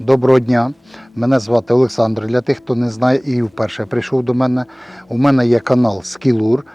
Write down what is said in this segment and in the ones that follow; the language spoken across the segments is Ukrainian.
Доброго дня. Мене звати Олександр. Для тих, хто не знає і вперше прийшов до мене. У мене є канал Скілур,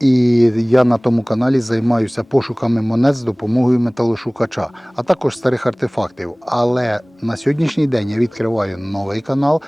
і я на тому каналі займаюся пошуками монет з допомогою металошукача, а також старих артефактів. Але на сьогоднішній день я відкриваю новий канал,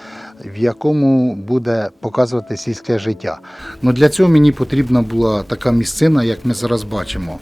в якому буде показувати сільське життя. Ну для цього мені потрібна була така місцина, як ми зараз бачимо.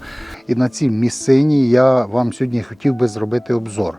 І на цій місцині я вам сьогодні хотів би зробити обзор.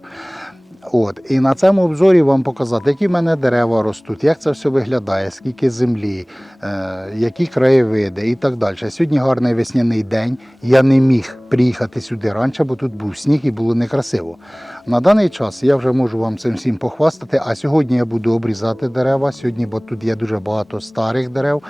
От, і на цьому обзорі вам показати, які в мене дерева ростуть, як це все виглядає, скільки землі, е, які краєвиди і так далі. Сьогодні гарний весняний день. Я не міг приїхати сюди раніше, бо тут був сніг і було некрасиво. На даний час я вже можу вам цим всім похвастати. А сьогодні я буду обрізати дерева. Сьогодні, бо тут є дуже багато старих дерев.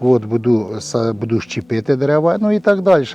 От, буду, буду щепити дерева, ну і так далі.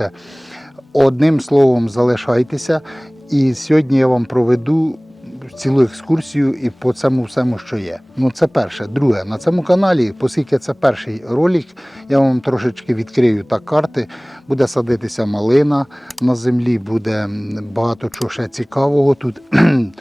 Одним словом, залишайтеся. І сьогодні я вам проведу цілу екскурсію і по цьому всьому, що є. Ну це перше. Друге, на цьому каналі, оскільки це перший ролик, я вам трошечки відкрию так карти. Буде садитися малина на землі, буде багато чого ще цікавого. Тут е,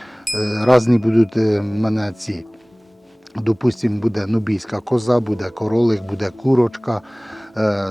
різні будуть е, в мене ці. Допустимо, буде нубійська коза, буде королик, буде курочка, е,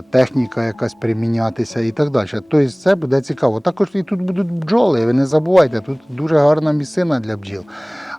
техніка якась примінятися і так далі. Тобто це буде цікаво. Також і тут будуть бджоли, ви не забувайте, тут дуже гарна місцина для бджіл.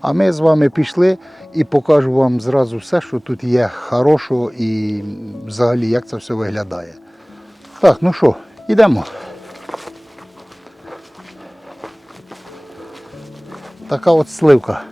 А ми з вами пішли і покажу вам зразу все, що тут є хорошого і взагалі як це все виглядає. Так, ну що, йдемо. Така от сливка.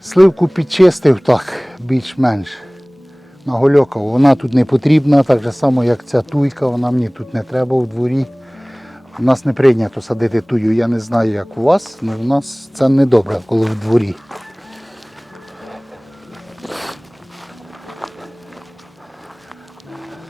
Сливку підчистив так, більш-менш нагольокав. Вона тут не потрібна, так же само, як ця туйка, вона мені тут не треба в дворі. У нас не прийнято садити тую. Я не знаю, як у вас, але у нас це не добре, коли в дворі.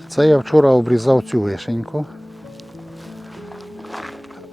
Це я вчора обрізав цю вишеньку.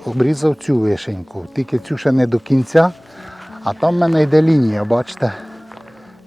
Обрізав цю вишеньку, тільки цю ще не до кінця, а там в мене йде лінія, бачите?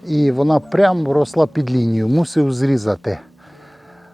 І вона прямо росла під лінію, мусив зрізати.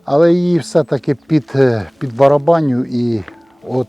Але її все-таки під, е, під барабаню і от,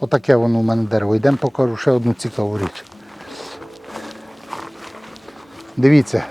отаке воно у мене дерево. Йдемо покажу ще одну цікаву річ. Дивіться,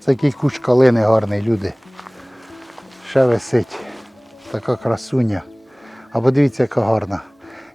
це який куч калини гарний, люди. Ще висить. Така красуня. Або дивіться, яка гарна.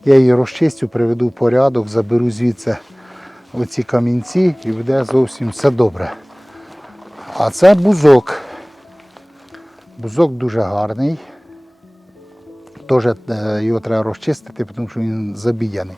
Я її розчистю, приведу в порядок, заберу звідси оці камінці і буде зовсім все добре. А це бузок. Бузок дуже гарний. Теж е, його треба розчистити, тому що він забіяний.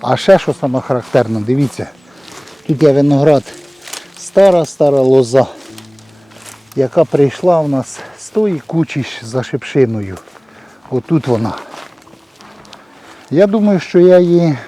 А ще що саме характерно, дивіться, тут є виноград, стара-стара лоза, яка прийшла у нас з тої кучі за шипшиною. Отут вона. Я думаю, що я її,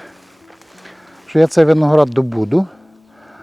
що я цей виноград добуду,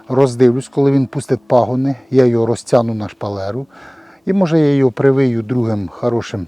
роздивлюсь, коли він пустить пагони, я його розтягну на шпалеру. І може я його привию другим хорошим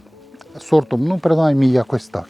сортом, ну принаймні якось так.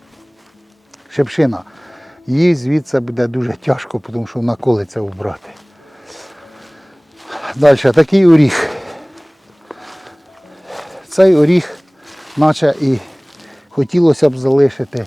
Шепшина. Її звідси буде дуже тяжко, тому що вона колиться вбрати. Далі, такий оріх. Цей оріх, наче і хотілося б залишити,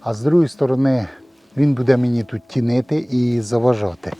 а з другої сторони він буде мені тут тінити і заважати.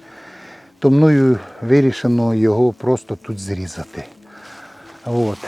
То мною вирішено його просто тут зрізати. От.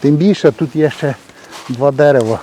Тим більше тут є ще два дерева.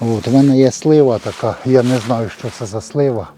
От, у мене є слива така, я не знаю, що це за слива.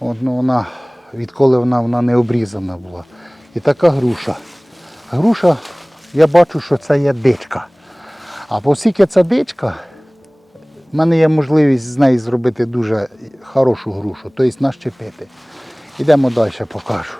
От, ну, вона, відколи вона, вона не обрізана була. І така груша. Груша, я бачу, що це є дичка. А оскільки це дичка, в мене є можливість з неї зробити дуже хорошу грушу, тобто нащепити. Йдемо далі, покажу.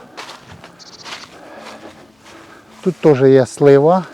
Тут теж є слива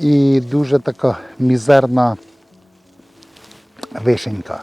і дуже така мізерна вишенька.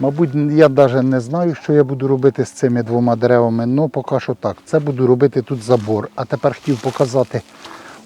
Мабуть, я навіть не знаю, що я буду робити з цими двома деревами, але поки що так. Це буду робити тут забор. А тепер хотів показати,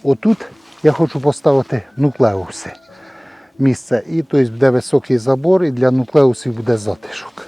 отут я хочу поставити нуклеуси. Місце. І тобто буде високий забор і для нуклеусів буде затишок.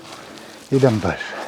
Йдемо далі.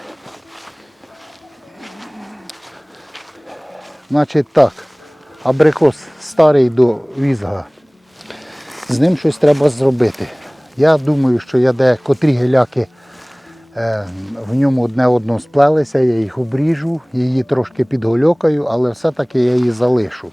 Значить так, абрикос старий до візга. З ним щось треба зробити. Я думаю, що я де котрі геляки Е, В ньому одне одно сплелися, я їх обріжу, її трошки підгольокаю, але все-таки я її залишу.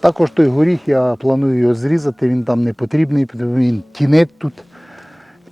Також той горіх я планую його зрізати, він там не потрібний, він тінить тут.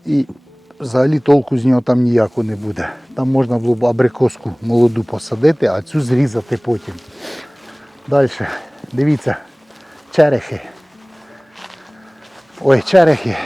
І взагалі толку з нього там ніякого не буде. Там можна було б абрикоску молоду посадити, а цю зрізати потім. Далі, дивіться, черехи. Ой, черехи.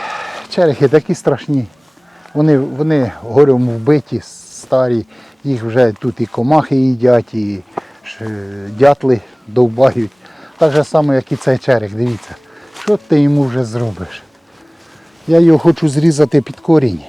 Черехи такі страшні. Вони, вони горем вбиті, старі, їх вже тут і комахи їдять, і дятли довбають. Так же само, як і цей черех, дивіться. Що ти йому вже зробиш? Я його хочу зрізати під корінь.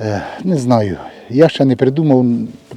Е, не знаю. Я ще не придумав,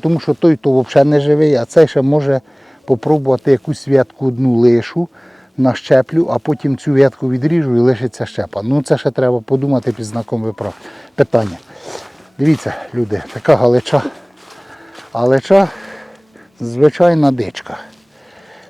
тому що той то взагалі не живий, а цей ще може попробувати якусь в'ятку одну лишу, нащеплю, а потім цю в'ятку відріжу і лишиться щепа. Ну це ще треба подумати під знаком виправ. питання. Дивіться, люди, така галича. Галича звичайна дичка.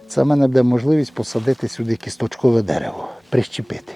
Це в мене буде можливість посадити сюди кісточкове дерево, прищепити.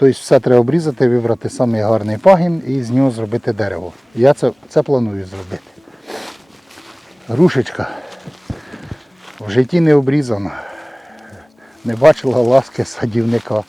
Тобто все треба обрізати, вибрати самий гарний пагін і з нього зробити дерево. Я це, це планую зробити. Грушечка в житті не обрізана. Не бачила ласки садівника.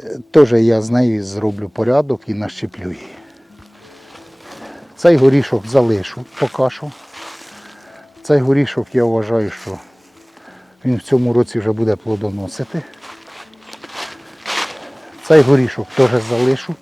Е, Теж я з нею зроблю порядок і нащеплю її. Цей горішок залишу поки що. Цей горішок я вважаю, що він в цьому році вже буде плодоносити. Цей горішок теж залишу.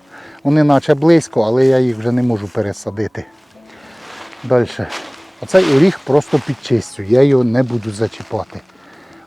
Вони наче близько, але я їх вже не можу пересадити. Далі. Оцей оріх просто підчистю, я його не буду зачіпати.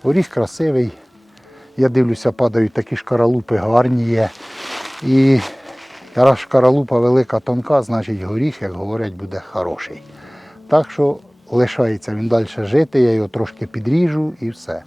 Оріх красивий. Я дивлюся, падають такі шкаралупи гарні є. І раз шкаралупа велика тонка, значить горіх, як говорять, буде хороший. Так що лишається він далі жити, я його трошки підріжу і все.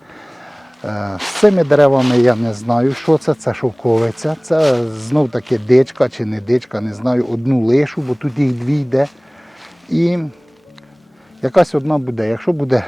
Е, З цими деревами я не знаю, що це. Це шовковиця. Це знов таки дичка чи не дичка, не знаю, одну лишу, бо тут їх дві йде. І якась одна буде. Якщо буде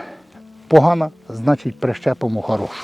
погана, значить прищепимо хорошу.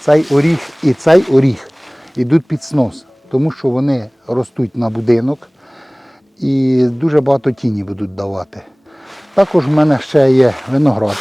Цей оріх і цей оріх йдуть під снос, тому що вони ростуть на будинок і дуже багато тіні будуть давати. Також в мене ще є виноград,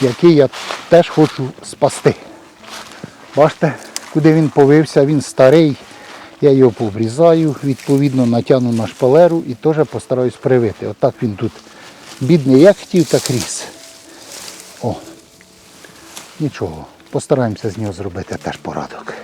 який я теж хочу спасти. Бачите, куди він повився, він старий. Я його пообрізаю, відповідно натягну на шпалеру і теж постараюсь привити. Отак він тут бідний, як хотів, так ріс. О, нічого, постараємося з нього зробити теж порадок.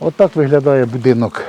Отак виглядає будинок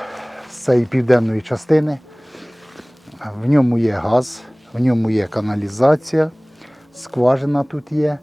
з цієї південної частини. В ньому є газ, в ньому є каналізація, скважина тут є.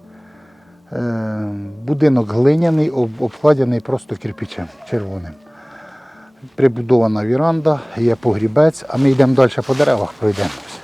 Е, Будинок глиняний, обкладений просто кирпичем червоним. Прибудована віранда, є погрібець, а ми йдемо далі по деревах пройдемося.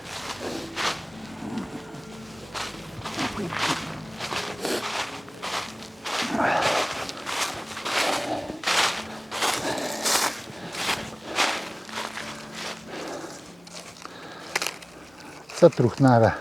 Це трухневе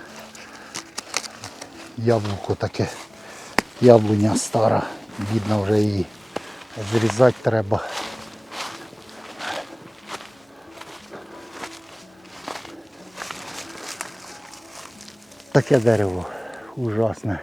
яблуко таке. Яблуня стара, бідна вже її зрізати треба. Таке дерево ужасне.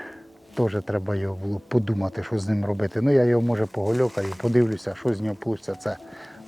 Теж треба його було подумати, що з ним робити. Ну я його може погольокаю, подивлюся, що з нього вийде. Це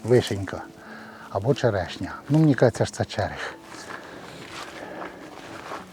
вишенька або черешня. Ну, мені кажеться, що це черех.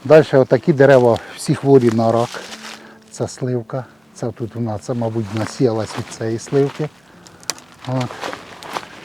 Далі отакі дерева всі хворі на рак. Це сливка. Це тут вона, це, мабуть, насіялась від цієї сливки. От.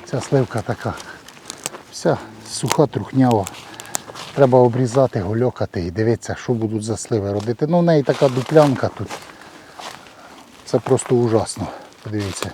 Ця сливка така. Вся суха, трухнява. Треба обрізати, гольокати і дивитися, що будуть за сливи родити. Ну, в неї така дуплянка тут. Це просто ужасно. Подивіться.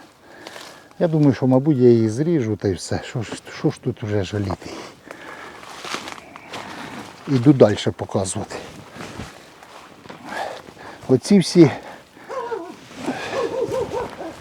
Я думаю, що, мабуть, я її зріжу та й все. Що ж, що ж тут вже жаліти? Іду далі показувати. Оці всі.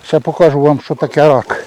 Ще покажу вам, що таке рак.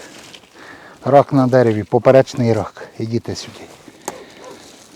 Рак на дереві, поперечний рак. Ідіть сюди.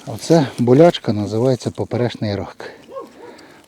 Оце болячка називається поперечний рак.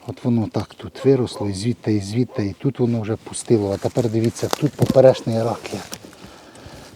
От воно так тут виросло, і звідти, і звідти, і тут воно вже пустило. А тепер дивіться, тут поперечний рак є.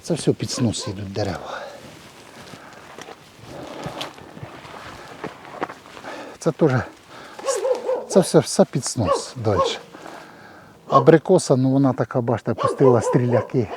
Це все під снос йдуть дерева. Це теж це все, все під снос далі. Абрикоса, ну вона така, бачите, пустила стріляки.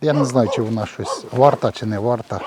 Я не знаю, чи вона щось варта чи не варта.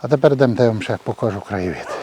А тепер йдемо, я вам ще покажу краєвид.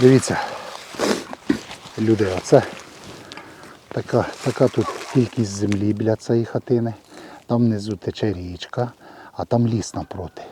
Дивіться, люди, оце така, така тут кількість землі біля цієї хатини. Там внизу тече річка, а там ліс напроти.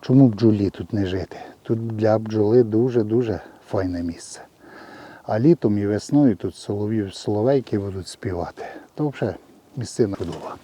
Чому бджолі тут не жити? Тут для бджоли дуже-дуже файне місце. А літом і весною тут соловейки будуть співати. То взагалі місцина чудова.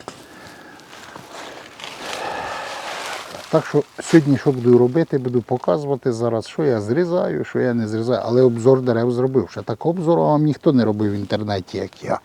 Так що сьогодні що буду робити, буду показувати зараз, що я зрізаю, що я не зрізаю. Але обзор дерев зробив. Ще так обзору вам ніхто не робив в інтернеті, як я.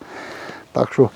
Так що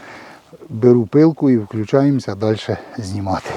беру пилку і включаємося далі знімати.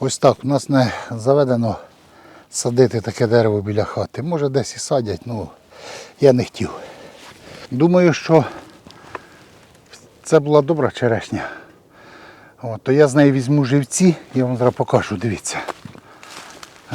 Ось так. У нас не заведено садити таке дерево біля хати. Може десь і садять, ну я не хотів. Думаю, що це була добра черешня. От, то я з неї візьму живці, я вам зараз покажу, дивіться.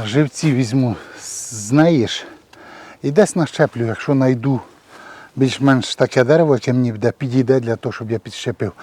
Живці візьму з неї ж і десь нащеплю, якщо знайду більш-менш таке дерево, яке мені буде, підійде для того, щоб я підщепив.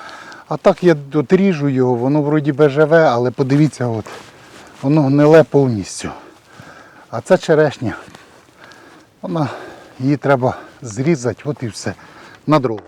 А так я отріжу його, воно вроді би живе, але подивіться, от, воно гниле повністю. А це черешня. Вона, її треба зрізати, от і все. На дрова.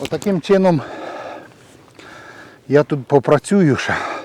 Отаким чином я тут попрацюю ще.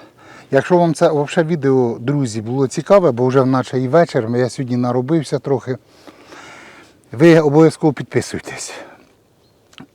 Якщо вам це взагалі відео, друзі, було цікаве, бо вже наче і вечір, я сьогодні наробився трохи. Ви обов'язково підписуйтесь.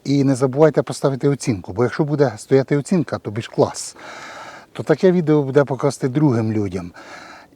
І не забувайте поставити оцінку, бо якщо буде стояти оцінка, то більш клас, то таке відео буде показувати другим людям.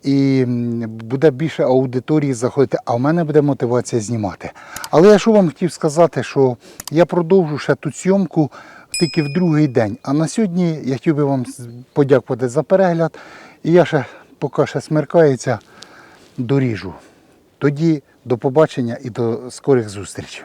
І буде більше аудиторії заходити, а в мене буде мотивація знімати. Але я що вам хотів сказати, що я продовжу ще ту зйомку тільки в другий день. А на сьогодні я хотів би вам подякувати за перегляд. І я ще, поки ще смеркається, доріжу. Тоді до побачення і до скорих зустрічей.